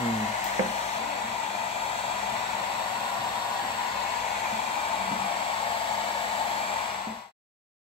嗯。